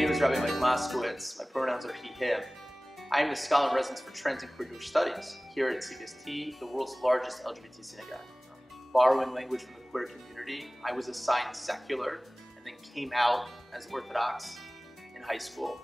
is Rabbi Mike Moskowitz. My pronouns are he, him. I am the scholar in residence for Trans and Queer Jewish Studies here at CBST, the world's largest LGBT synagogue. Borrowing language from the queer community, I was assigned secular and then came out as Orthodox in high school.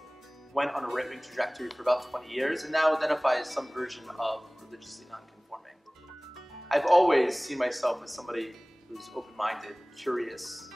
Went on a ripping trajectory for about 20 years and now identify as some version of religiously nonconforming. I've always seen myself as somebody who's open-minded, curious,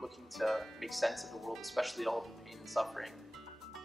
looking to make sense of the world, especially all of the pain and suffering,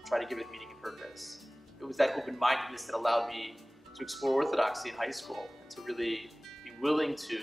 try to give it meaning and purpose. It was that open-mindedness that allowed me to explore orthodoxy in high school and to really be willing to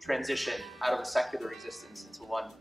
transition out of a secular existence into one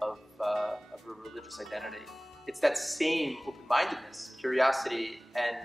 of, uh, of a religious identity. It's that same open-mindedness, curiosity, and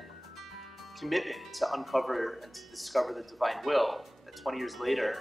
commitment to uncover and to discover the divine will that 20 years later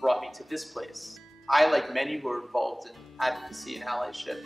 brought me to this place. I, like many who are involved in advocacy and allyship,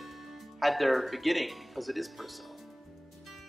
had their beginning because it is personal.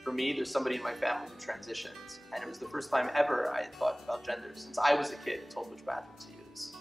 For me, there's somebody in my family who transitioned, and it was the first time ever I had thought about gender since I was a kid and told which bathroom to use.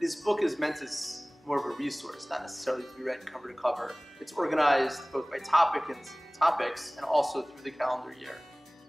This book is meant as more of a resource, not necessarily to be read cover to cover. It's organized both by topic and topics and also through the calendar year.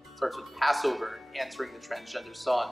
It starts with Passover, answering the transgender son,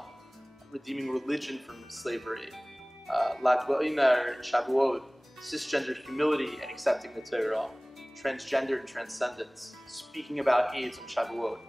redeeming religion from slavery, uh, Ladwa'inar Shavuot, cisgender humility and accepting the Torah, transgender and transcendence, speaking about AIDS on Shavuot,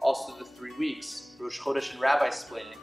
also the three weeks, Rosh Chodesh and Rabbi splaining,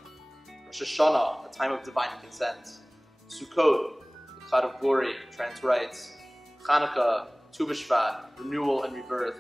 Rosh Hashanah, a time of divine consent, Sukkot, the cloud of glory, trans rights, Hanukkah, Tu B'Shvat, renewal and rebirth,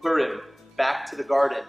Purim, back to the garden,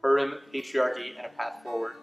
Purim, patriarchy, and a path forward.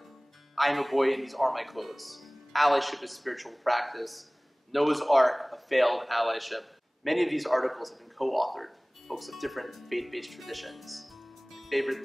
I am a boy and these are my clothes. Allyship is spiritual practice. Noah's Ark, a failed allyship. Many of these articles have been co-authored, folks of different faith-based traditions. My favorite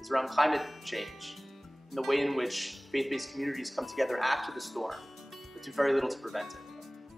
is around climate change and the way in which faith-based communities come together after the storm, but do very little to prevent it.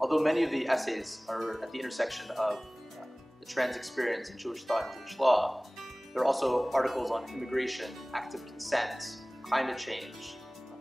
Although many of the essays are at the intersection of uh, the trans experience in Jewish thought and Jewish law, there are also articles on immigration, active consent, climate change,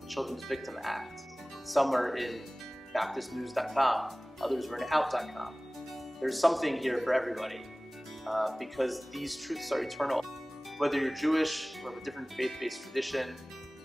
Children's Victim Act. Some are in BaptistNews.com, others are in Out.com. There's something here for everybody uh, because these truths are eternal. Whether you're Jewish or of a different faith-based tradition,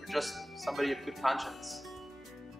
or just somebody of good conscience,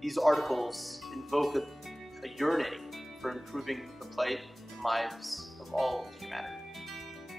these articles invoke a, a yearning for improving the plight and lives of all humanity.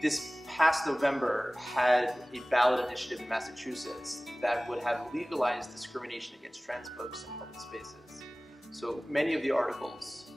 This past November had a ballot initiative in Massachusetts that would have legalized discrimination against trans folks in public spaces. So many of the articles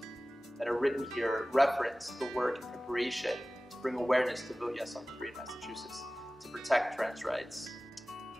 that are written here reference the work and preparation to bring awareness to Vote Yes on 3 in Massachusetts to protect trans rights.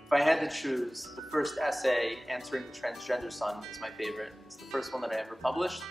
If I had to choose, the first essay, Answering the Transgender Son, is my favorite. It's the first one that I ever published,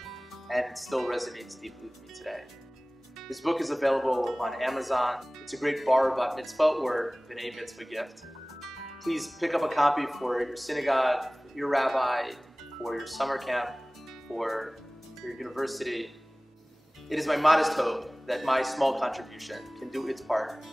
and it still resonates deeply with me today. This book is available on Amazon. It's a great bar bat mitzvah or b'nai mitzvah gift. Please pick up a copy for your synagogue, your rabbi, for your summer camp, for your university. It is my modest hope that my small contribution can do its part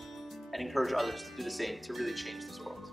and encourage others to do the same to really change this world.